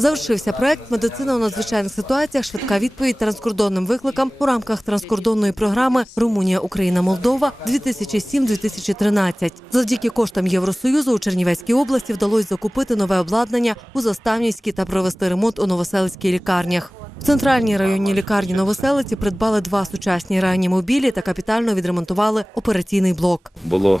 Завершився проект Медицина у надзвичайних ситуаціях. Швидка відповідь транскордонним викликам у рамках транскордонної програми Румунія, Україна, Молдова 2007-2013. Завдяки коштам Євросоюзу у Чернівецькій області вдалося закупити нове обладнання у Заставнівській та провести ремонт у новоселицькій лікарнях. В центральній районній лікарні Новоселиці придбали два сучасні реанімобілі та капітально відремонтували операційний блок. було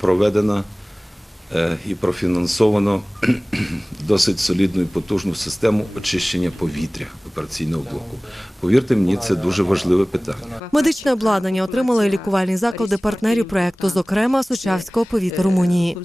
проведено е, і профінансовано досить солідну і потужну систему очищення повітря операційного блоку. Повірте мені, це дуже важливе питання. Медичне обладнання отримали лікувальні заклади партнерів проекту, зокрема Сучавського повіту Румунії.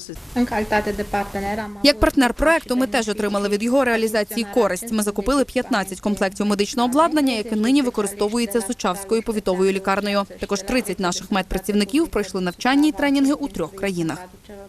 Як партнер проекту, ми теж отримали від його реалізації користь. Ми закупили 15 комплектів медичного обладнання, яке нині використовується Сучавською повітовою лікарнею. Також 30 наших медпрацівників пройшли навчання і тренінги у трьох країнах.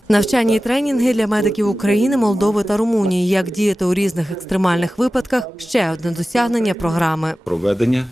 Навчання і тренінги для медиків України, Молдови та Румунії, як діяти у різних екстремальних випадках ще одне досягнення програми. Проведення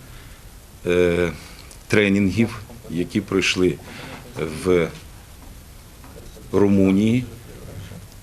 е, тренінгів, які пройшли в Румунії.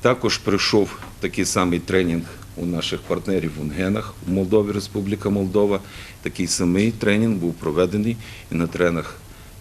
Також пройшов такий самий тренінг у наших партнерів в Унгенах у Молдові, Республіка Молдова. Такий самий тренінг був проведений і на тренах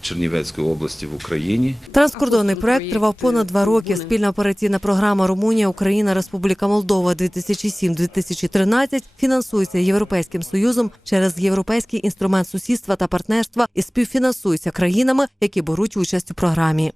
Чернівецької області в Україні. Транскордонний проект тривав понад два роки. Спільна операційна програма Румунія, Україна, Республіка Молдова 2007-2013 фінансується Європейським Союзом через європейський інструмент сусідства та партнерства і співфінансується країнами, які беруть участь у програмі.